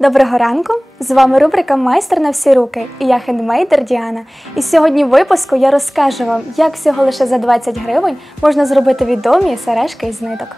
Доброго ранку! З вами рубрика Майстер на всі руки і я хендмейдер Діана. І сьогодні в випуску я розкажу вам, як всього лише за 20 гривень можна зробити відомі сережки із ниток.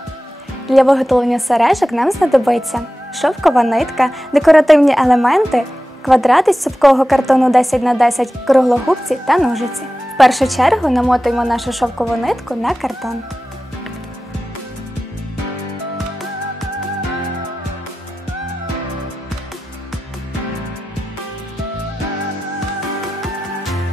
Для виготовлення сережок нам знадобиться шовкова нитка, декоративні елементи, квадрати з цупкового картону 10х10, круглогубці та ножиці. В першу чергу намотуємо нашу шовкову нитку на картон.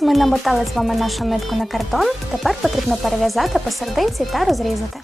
Ось ми намотали з вами нашу нитку на картон. Тепер потрібно перев'язати посерединці та розрізати.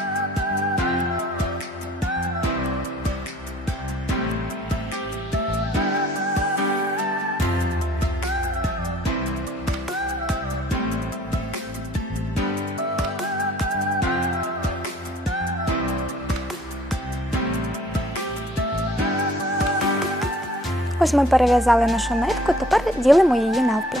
Ось ми перев'язали нашу нитку, тепер ділимо її навпіл.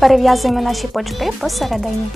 Перев'язуємо наші почки посередині.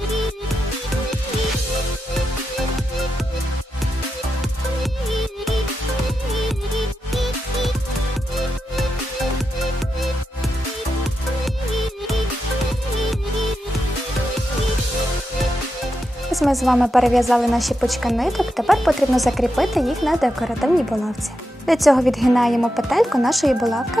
Ми з вами перев'язали наші пучки ниток, тепер потрібно закріпити їх на декоративній булавці. Для цього відгинаємо петельку нашої булавки.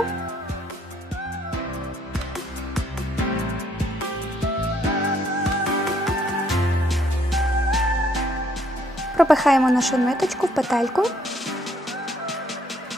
Пропихаємо нашу ниточку в петельку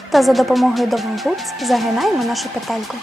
та за допомогою довгогубць загинаємо нашу петельку.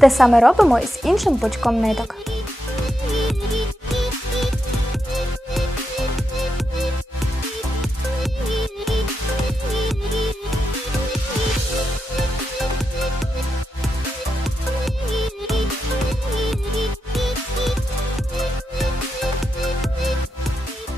Те саме робимо і з іншим пучком ниток.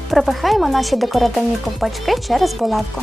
Пропихаємо наші декоративні ковпачки через булавку.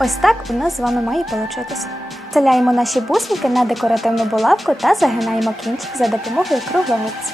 Ось так у нас з вами має получитися. Вставляємо наші бусинки на декоративну булавку та загинаємо кінчик за допомогою круглогубця.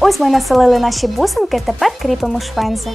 Ось ми населили наші бусинки, тепер кріпимо швензи.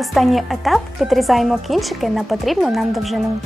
Останній етап підрізаємо кінчики на потрібну нам довжину.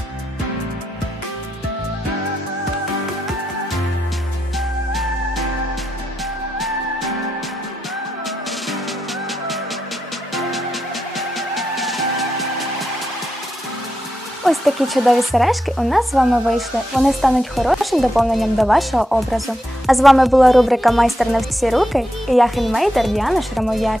Ось такі чудові сережки у нас з вами вийшли. Вони стануть хорошим доповненням до вашого образу. А з вами була рубрика Майстер на всі руки і я хендмейдер Діана Шрамов'ят.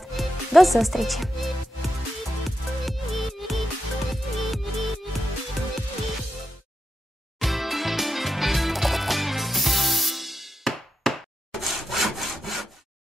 До зустрічі!